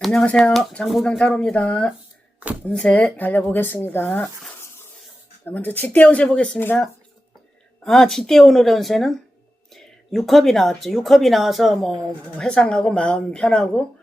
안녕하세요. 장보경 타로입니다. 운세 달려보겠습니다. 자, 먼저 지대 운세 보겠습니다. 아, 지대 오늘의 운세는 6컵이 나왔죠. 6컵이 나와서 뭐, 뭐 해상하고 마음 편하고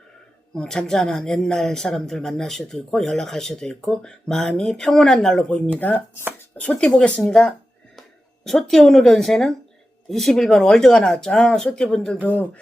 어, 잔잔한 옛날 사람들 만날 수도 있고 연락할 수도 있고 마음이 평온한 날로 보입니다. 소띠 보겠습니다. 소띠 오늘의 운세는 21번 월드가 나왔죠. 아, 소띠 분들도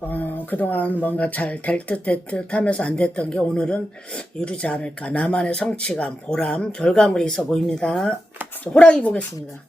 어, 그동안 뭔가 잘 될듯될듯 하면서 안 됐던 게 오늘은 이루지 않을까. 나만의 성취감, 보람, 결과물이 있어 보입니다. 자, 호랑이 보겠습니다.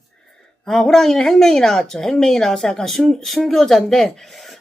아, 호랑이는 행맹이 나왔죠. 행맹이 나와서 약간 순, 순교자인데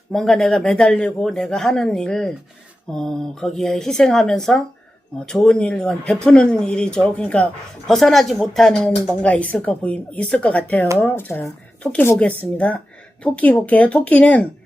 뭔가 내가 매달리고 내가 하는 일, 어, 거기에 희생하면서 어, 좋은 일을 베푸는 일이죠. 그러니까 벗어나지 못하는 뭔가 있을 거 보이, 있을 것 같아요. 자, 토끼 보겠습니다. 토끼 볼게요. 토끼는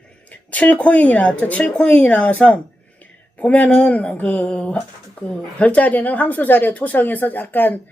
7코인이 나왔죠. 7코인이 나와서 보면은 그, 그 별자리는 황소 자리에 토성에서 약간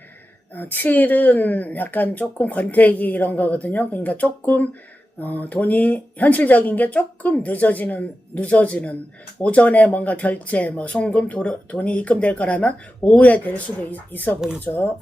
어, 7은 약간 조금 권태기 이런 거거든요. 그러니까 조금 어, 돈이 현실적인 게 조금 늦어지는 늦어지는 오전에 뭔가 결제 뭐 송금 도, 돈이 입금될 거라면 오후에 될 수도 있, 있어 보이죠.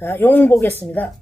자, 용 보겠습니다.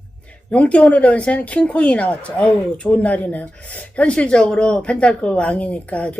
용띠 오늘의 운세는 킹코인이 나왔죠. 어우, 좋은 날이네요. 현실적으로 펜타클 왕이니까,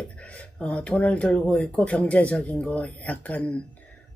어, 돈을 들고 있고 경제적인 거 약간,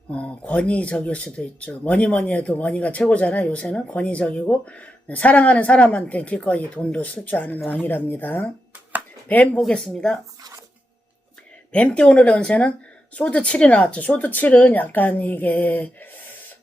어, 권위적일 수도 있죠. 뭐니 뭐니 해도 머니가 최고잖아요. 요새는 권위적이고, 사랑하는 사람한테 기꺼이 돈도 쓸 줄 아는 왕이랍니다. 뱀 보겠습니다. 뱀띠 오늘의 운세는 소드 7이 나왔죠. 소드 7은 약간 이게,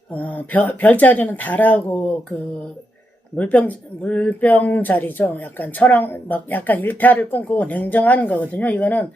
어, 별, 별자리는 달하고 그, 물병, 물병 자리죠. 약간 철학, 막 약간 일탈을 꿈꾸고 냉정하는 거거든요. 이거는,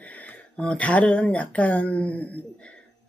어, 달은 약간,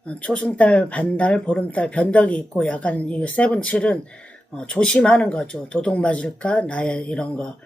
어, 초승달, 반달, 보름달, 변덕이 있고 약간 이 세븐칠은, 어, 조심하는 거죠. 도둑 맞을까? 나의 이런 거,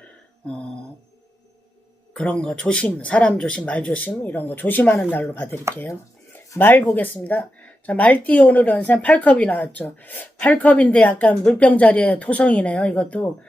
어, 그런 거 조심, 사람 조심, 말 조심, 이런 거 조심하는 날로 봐드릴게요. 말 보겠습니다. 자, 말띠 오늘 연생 8컵이 나왔죠. 8컵인데 약간 물병 자리에 토성이네요. 이것도,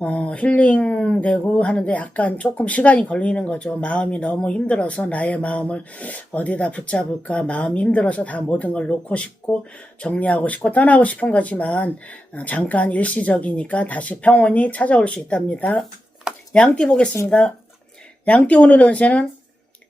어, 힐링되고 하는데 약간 조금 시간이 걸리는 거죠. 마음이 너무 힘들어서 나의 마음을 어디다 붙잡을까. 마음이 힘들어서 다 모든 걸 놓고 싶고 정리하고 싶고 떠나고 싶은 거지만 어, 잠깐 일시적이니까 다시 평온이 찾아올 수 있답니다. 양띠 보겠습니다. 양띠 오늘 연세는,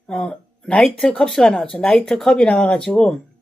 어, 나이트 컵스가 나왔죠. 나이트 컵이 나와가지고,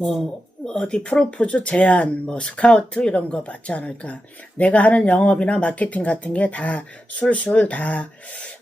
뭐 어디 프로포즈 제안 뭐 스카우트 이런 거 받지 않을까. 내가 하는 영업이나 마케팅 같은 게 다 술술 다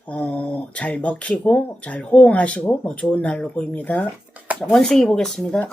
어 잘 먹히고 잘 호응하시고 뭐 좋은 날로 보입니다. 자, 원숭이 보겠습니다.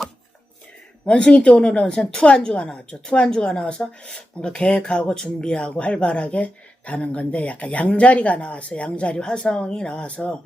원숭이 때 오늘은 원생 투안주가 나왔죠. 투안주가 나와서 뭔가 계획하고 준비하고 활발하게 다는 건데 약간 양자리가 나와서 양자리 화성이 나와서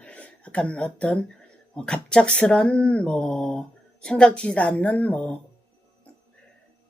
약간 어떤 어, 갑작스런 뭐 생각지도 않는 뭐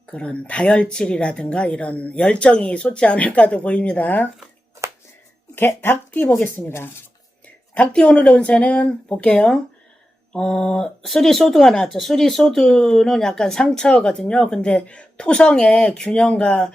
그런 다혈질이라든가 이런 열정이 솟지 않을까도 보입니다. 개, 닭띠 보겠습니다. 닭띠 오늘의 운세는 볼게요. 어, 쓰리 소드가 나왔죠. 쓰리 소드는 약간 상처거든요. 근데 토성의 균형과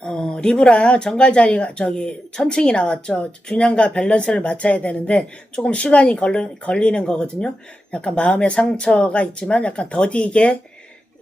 어, 리브라 정갈 자리가 저기 천층이 나왔죠. 균형과 밸런스를 맞춰야 되는데 조금 시간이 걸리, 걸리는 거거든요. 약간 마음의 상처가 있지만 약간 더디게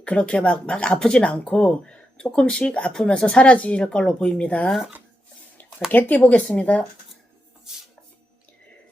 그렇게 막, 막 아프진 않고 조금씩 아프면서 사라질 걸로 보입니다. 자, 개띠 보겠습니다.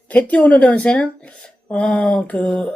개띠 오늘의 운세는, 어, 그,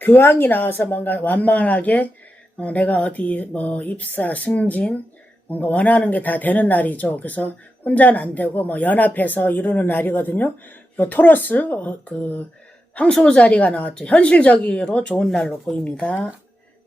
교황이 나와서 뭔가 완만하게, 어, 내가 어디, 뭐, 입사, 승진, 뭔가 원하는 게 다 되는 날이죠. 그래서 혼자는 안 되고, 뭐, 연합해서 이루는 날이거든요. 요 토로스, 어, 그, 황소 자리가 나왔죠. 현실적으로 좋은 날로 보입니다.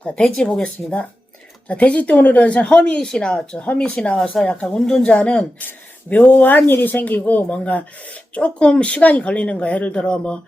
자, 돼지 보겠습니다. 자, 돼지 때 오늘은 허밋이 나왔죠. 허밋이 나와서 약간 운전자는 묘한 일이 생기고 뭔가 조금 시간이 걸리는 거예요. 예를 들어 뭐,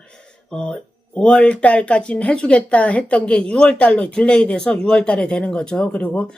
어, 5월 달까지는 해주겠다 했던 게 6월 달로 딜레이 돼서 6월 달에 되는 거죠. 그리고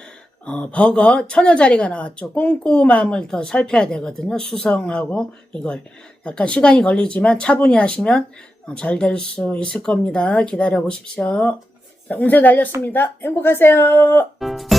어, 버거 처녀 자리가 나왔죠. 꼼꼼함을 더 살펴야 되거든요. 수성하고 이걸 약간 시간이 걸리지만 차분히 하시면 어, 잘될 수 있을 겁니다. 기다려 보십시오. 자, 운세 달렸습니다. 행복하세요.